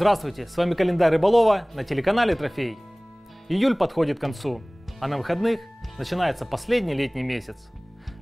Здравствуйте, с вами календарь рыболова на телеканале Трофей. Июль подходит к концу, а на выходных начинается последний летний месяц.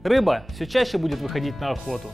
Рыба все чаще будет выходить на охоту.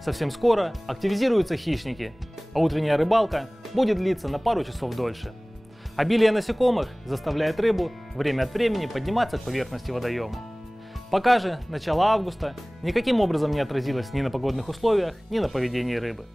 Совсем скоро активизируются хищники, а утренняя рыбалка будет длиться на пару часов дольше. Обилие насекомых заставляет рыбу время от времени подниматься к поверхности водоема. Пока же начало августа никаким образом не отразилось ни на погодных условиях, ни на поведении рыбы.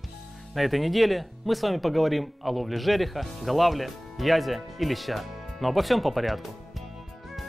На этой неделе мы с вами поговорим о ловле жереха, голавля, язя и леща. Но обо всем по порядку.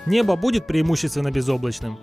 Небо будет преимущественно безоблачным.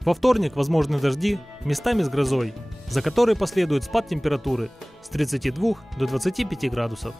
Во вторник возможны дожди, местами с грозой, за которой последует спад температуры с 32 до 25 градусов.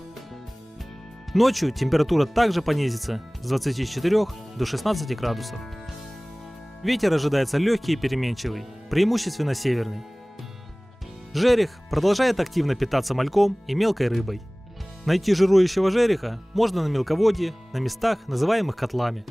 Ночью температура также понизится с 24 до 16 градусов. Ветер ожидается легкий и переменчивый, преимущественно северный. Жерех продолжает активно питаться мальком и мелкой рыбой. Найти жирующего жереха можно на мелководье, на местах, называемых котлами.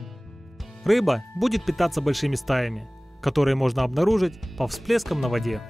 Рыба будет питаться большими стаями, которые можно обнаружить по всплескам на воде.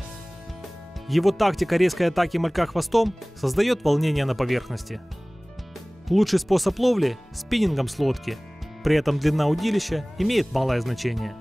Его тактика резкой атаки малька хвостом создает волнение на поверхности. Лучший способ ловли – спиннингом с лодки, при этом длина удилища имеет малое значение.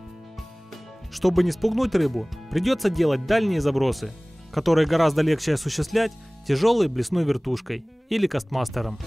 Чтобы не спугнуть рыбу, придется делать дальние забросы, которые гораздо легче осуществлять тяжелой блесной вертушкой или кастмастером.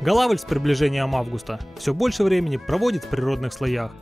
Голавль с приближением августа все больше времени проводит в природных слоях,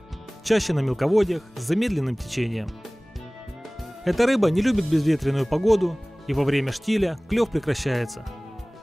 чаще на мелководьях с замедленным течением. Эта рыба не любит безветренную погоду, и во время штиля клев прекращается.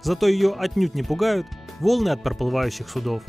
Зато ее отнюдь не пугают волны от проплывающих судов.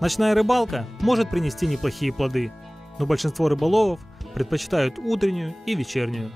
Ночная рыбалка может принести неплохие плоды, но большинство рыболовов предпочитают утреннюю и вечернюю.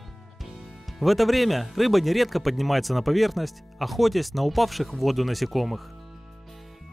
В это время рыба нередко поднимается на поверхность, охотясь на упавших в воду насекомых.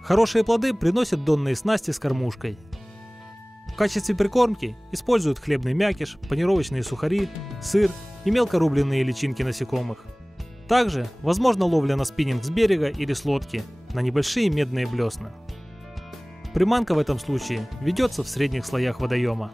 Хорошие плоды приносят донные снасти с кормушкой. В качестве прикормки используют хлебный мякиш, панировочные сухари, сыр и мелко рубленные личинки насекомых. Также возможна ловля на спиннинг с берега или с лодки на небольшие медные блесна. Приманка в этом случае ведется в средних слоях водоема.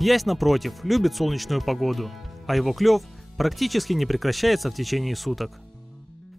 Ясь, напротив, любит солнечную погоду, а его клев практически не прекращается в течение суток.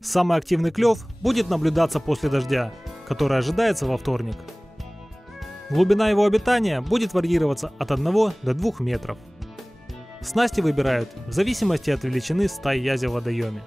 Самый активный клев будет наблюдаться после дождя, который ожидается во вторник. Глубина его обитания будет варьироваться от 1 до 2 метров. Снасти выбирают в зависимости от величины стай язя в водоеме.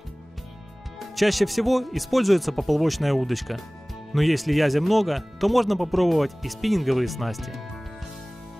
Чаще всего используется поплавочная удочка, но если язя много, то можно попробовать и спиннинговые снасти.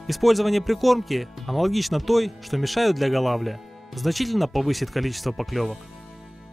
Использование прикормки аналогично той, что мешают для голавля, значительно повысит количество поклевок.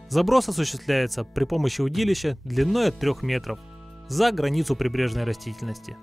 Заброс осуществляется при помощи удилища длиной от 3 метров за границу прибрежной растительности.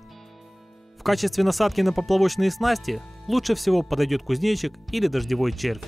В качестве насадки на поплавочные снасти лучше всего подойдет кузнечик или дождевой червь.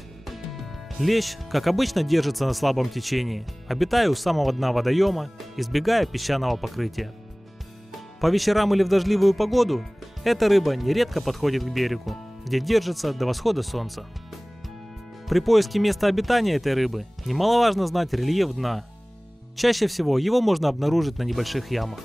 Лещ, как обычно, держится на слабом течении, обитая у самого дна водоема, избегая песчаного покрытия. По вечерам или в дождливую погоду эта рыба нередко подходит к берегу, где держится до восхода солнца. При поиске места обитания этой рыбы немаловажно знать рельеф дна. Чаще всего его можно обнаружить на небольших ямах.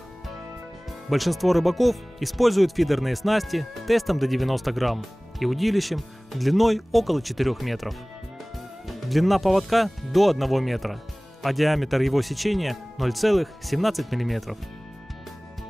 Большинство рыбаков используют фидерные снасти тестом до 90 грамм и удилищем длиной около 4 метров. Длина поводка до 1 метра, а диаметр его сечения 0,17 мм.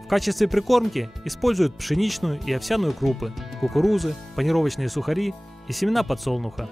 В качестве прикормки используют пшеничную и овсяную крупы, кукурузы, панировочные сухари и семена подсолнуха.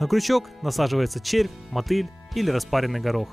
На крючок насаживается червь, мотыль или распаренный горох.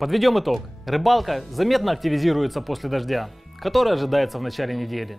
Подведем итог. Рыбалка заметно активизируется после дождя, который ожидается в начале недели.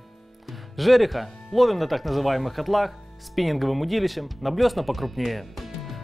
Жереха ловим на так называемых котлах спиннинговым удилищем на блесна покрупнее.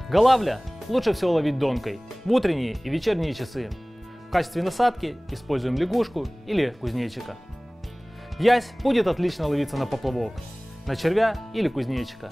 Голавля лучше всего ловить донкой в утренние и вечерние часы. В качестве насадки используем лягушку или кузнечика. Ясь будет отлично ловиться на поплавок, на червя или кузнечика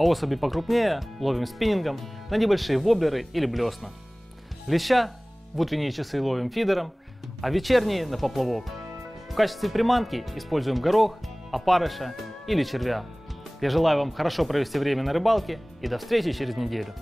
а особи покрупнее ловим спиннингом на небольшие воблеры или блесна. Леща в утренние часы ловим фидером, а вечерние на поплавок. В качестве приманки используем горох, опарыша или червя. Я желаю вам хорошо провести время на рыбалке и до встречи через неделю.